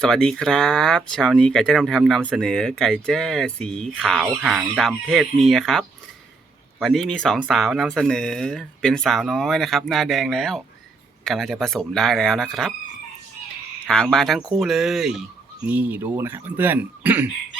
สวัสดีครับเช้านี้ไก่แจ้ทำทำนำเสนอไก่แจ้สีขาวหางดำเพศเมียครับ วันนี้มีสองสาวนำเสนอเป็นสาวน้อยนะครับ หน้าแดงแล้วกำลังจะผสมได้แล้วนะครับ หางบานทั้งคู่เลย นี่ดูนะครับเพื่อน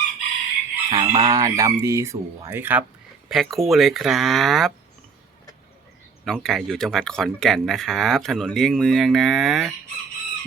ๆ หางบานดำดีสวยครับ แพ็คคู่เลยครับ น้องไก่อยู่จังหวัดขอนแก่นนะครับ ถนนเลี่ยงเมืองนะ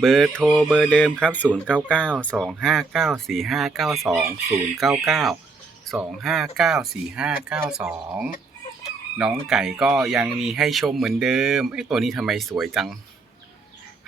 เบอร์โทรเบอร์เดิมครับ 0 9 9 2 5 9 4 5 9 2 0 9 9 2 5 9 4 5 9 2 น้องไก่ก็ยังมีให้ชมเหมือนเดิมไอ้ตัวนี้ทำไมสวยจัง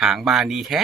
หางบานดีแท้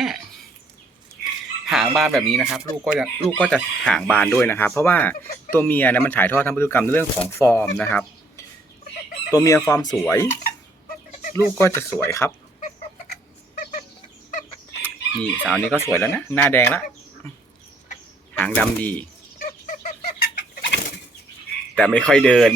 หางบานแบบนี้นะครับ ลูกก็จะลูกก็จะหางบานด้วยนะครับ เพราะว่าตัวเมียนะมันถ่ายทอดทางพันธุกรรมเรื่องของฟอร์มนะครับ ตัวเมียฟอร์มสวย ลูกก็จะสวยครับ นี่สาวนี้ก็สวยแล้วนะ หน้าแดงละ หางดำดี แต่ไม่ค่อยเดิน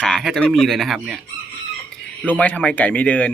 ขาแทบจะไม่มีเลยนะครับ เนี่ยรู้ไหมทำไมไก่ไม่เดิน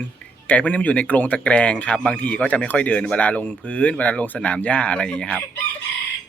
ไก่พวกนี้มันอยู่ในกรงตะแกรงครับ บางทีก็จะไม่ค่อยเดินเวลาลงพื้น เวลาลงสนามหญ้าอะไรอย่างเงี้ยครับ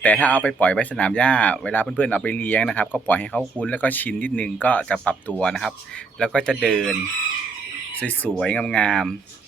แต่ถ้าเอาไปปล่อยไว้สนามหญ้า เวลาเพื่อนๆเอาไปเลี้ยงนะครับ ก็ปล่อยให้เขาคุ้นแล้วก็ชินนิดนึงก็จะปรับตัวนะครับ แล้วก็จะเดิน สวยๆงามๆ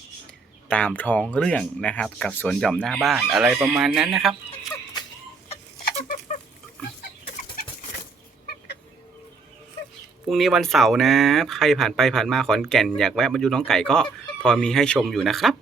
ตามท้องเรื่องนะครับ กับสวนหย่อมหน้าบ้านอะไรประมาณนั้นนะครับ พรุ่งนี้วันเสาร์นะ ใครผ่านไปผ่านมาขอนแก่นอยากแวะมาดูน้องไก่ก็พอมีให้ชมอยู่นะครับ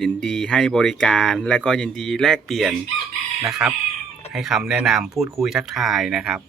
ยินดีให้บริการและก็ยินดีแลกเปลี่ยนนะครับ ให้คำแนะนำพูดคุยทักทายนะครับ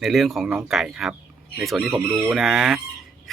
ในเรื่องของน้องไก่ครับ ในส่วนที่ผมรู้นะ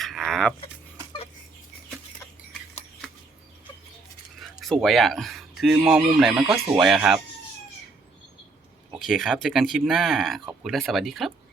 ครับ สวยอะ่ะ คือมองมุมไหนมันก็สวยอะครับ โอเคครับ เจอกันคลิปหน้า ขอบคุณและสวัสดีครับ